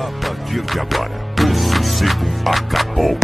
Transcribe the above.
A partir de agora, o sossego acabou.